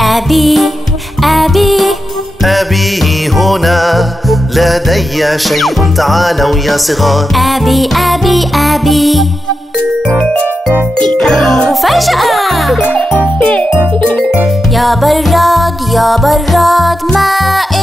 أبي أبي. أبي هنا لدي شيء تعالوا يا صغار. أبي أبي أبي. مفاجأة يا براد يا براد ما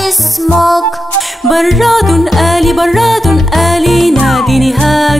اسمك؟ براد آلي براد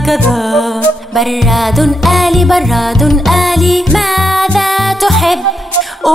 هكذا براد آلي براد آلي ماذا تحب؟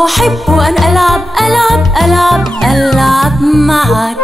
أحب أن ألعب ألعب ألعب ألعب معك.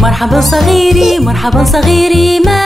مرحبا صغيري مرحبا صغيري ما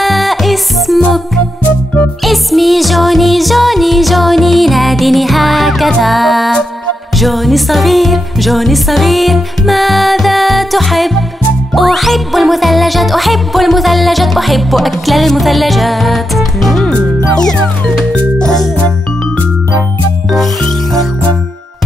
اسمك؟ اسمي جوني جوني جوني ناديني هكذا. جوني صغير جوني صغير تحب أحب المثلجات أحب المثلجات أحب أكل المثلجات.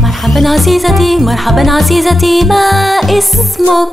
مرحبا عزيزتي مرحبا عزيزتي ما اسمك؟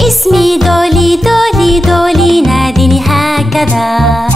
اسمي دولي دولي دولي ناديني هكذا.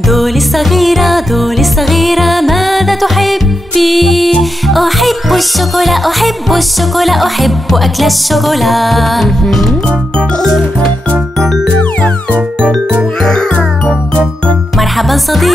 دولي الصغيرة دولي الصغيرة ماذا تحبي؟ أحب الشوكولا أحب الشوكولا أحب أكل الشوكولا.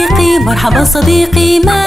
صديقي مرحبا صديقي ما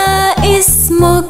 اسمك؟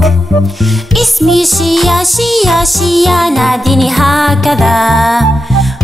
اسمي شيا شيا شيا ناديني هكذا.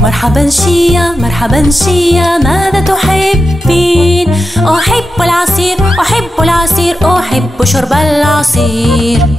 مرحبا شيا مرحبا شيا ماذا تحبين؟ أحب العصير أحب العصير أحب شرب العصير.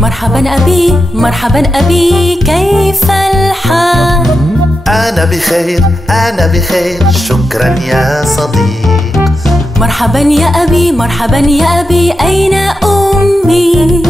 مرحبا أبي مرحبا أبي كيف الحال؟ بخير أنا بخير. شكرا يا صديق. مرحبا يا أبي مرحبا يا أبي. أين أمي؟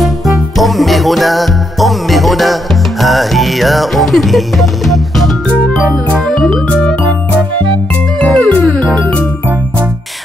أمي هنا أمي هنا. ها هي أمي.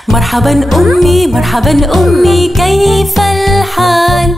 مرحبا أمي مرحبا أمي. كيف الحال؟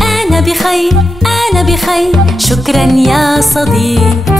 أنا بخير أنا بخير. شكرا يا صديق.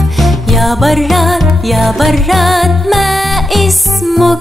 يا براد يا براد ما اسمك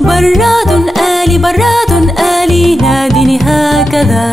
براد آلي براد آلي ناديني هكذا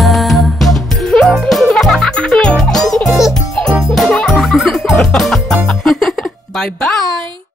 Bye bye.